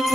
It's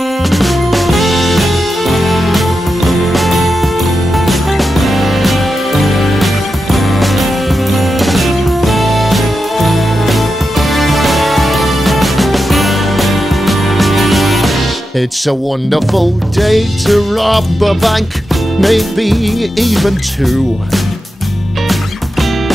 a wonderful day to rob a bank, maybe even two.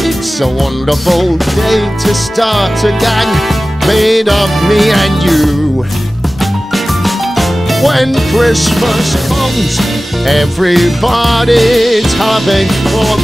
It's a wonderful day to start a gang made of me and you. When Christmas comes, everybody's having fun,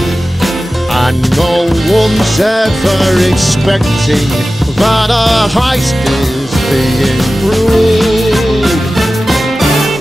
and no one's ever expecting that a heist is being ruled.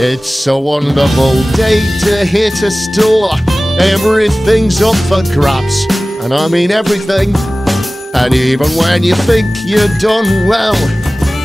It's a wonderful day to hit a store. Everything's up for grabs, and I mean everything. And even when you think you're done well,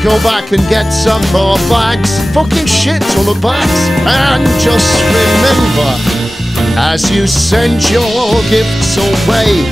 go back and get some more bags. Fucking shit ton of bags. And just remember, as you send your gifts away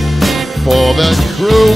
for the crew,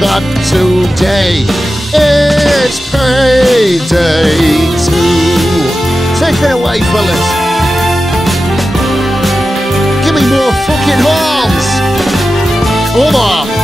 that today is payday two. Take it away, fellas. Give me more fucking horns. Come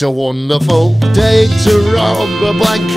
It's a wonderful day to rob a bank.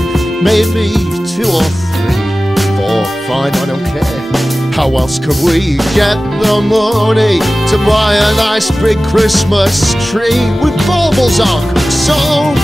Maybe two or three. Four, fine, I don't care. How else could we get the money to buy a nice big Christmas tree with baubles on? So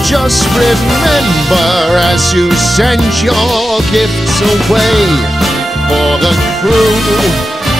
just remember as you send your gifts away for the crew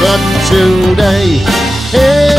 that today is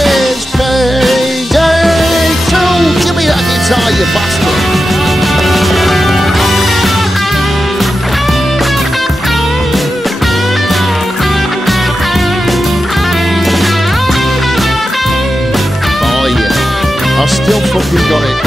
I still fucking got it.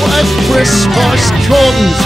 When Christmas comes,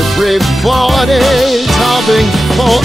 everybody's having fun.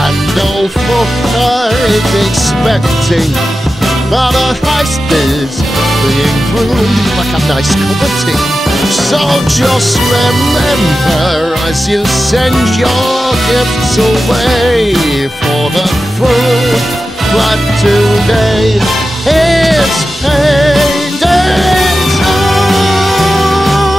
And no fucker is expecting that a heist is being groomed like a nice cup of tea. So just remember as you send your gifts away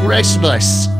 Christmas.